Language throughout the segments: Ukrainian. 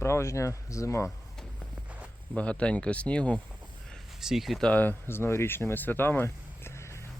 Справжня зима. Багатенько снігу. Всіх вітаю з новорічними святами.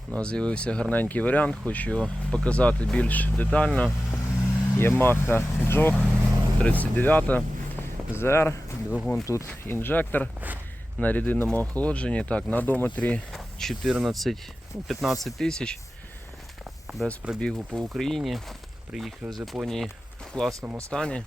У нас з'явився гарненький варіант, хочу показати більш детально. Yamaha Jog 39 ZR, двигун тут інжектор на рідинному охолодженні. Так, на дометрі 14, ну, 15 тисяч без пробігу по Україні. Приїхав з Японії в класному стані.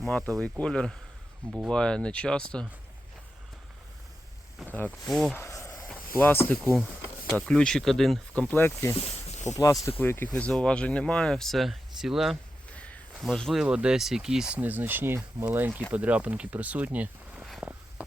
Матовий колір, буває не часто. Так, по пластику. Так, ключик один в комплекті. По пластику якихось зауважень немає, все ціле. Можливо, десь якісь незначні маленькі подряпинки присутні.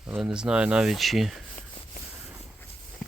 Але не знаю навіть чи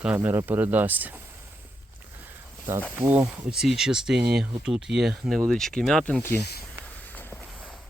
камера передасть. Так, по цій частині отут є невеличкі м'ятинки.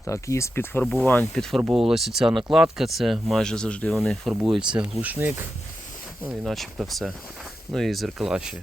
Так, із підфарбувань підфарбовувалася ця накладка, це майже завжди вони фарбуються глушник. Ну і начебто все. Ну і зеркала ще.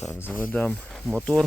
Так, заведемо мотор.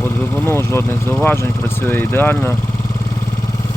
По двигуну жодних зауважень, працює ідеально.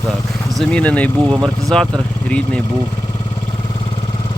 Так, замінений був амортизатор, рідний був.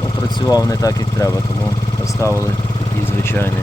Ну, працював не так, як треба, тому поставили такий звичайні.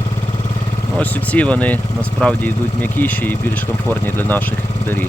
Ну, ось ці вони насправді йдуть м'якіші і більш комфортні для наших доріг.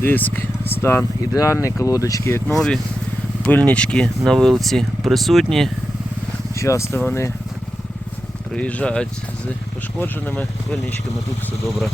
Диск стан ідеальний, колодочки як нові, пильнички на вилці присутні. Часто вони приїжджають з пошкодженими пильничками, тут все добре.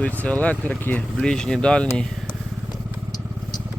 Стосується електрики, ближній, дальній,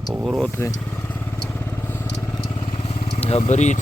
повороти, габарит,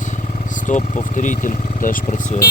стоп, повторитель теж працює.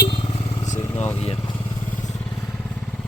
Сигнал є.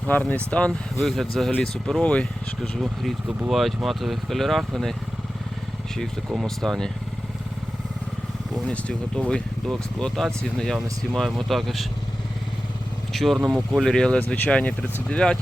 Гарний стан, вигляд взагалі суперовий. Ж рідко бувають в матових кольорах вони ще й в такому стані. Повністю готовий до експлуатації. В наявності маємо також чорному кольорі, але звичайні 39,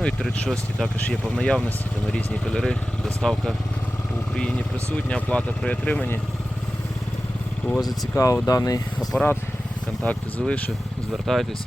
ну і 36 також є по наявності, там різні кольори. Доставка по Україні присутня, оплата при отриманні. Кого зацікавив даний апарат, контакти залишив, звертайтесь.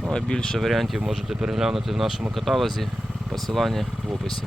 Ну а більше варіантів можете переглянути в нашому каталозі, посилання в описі.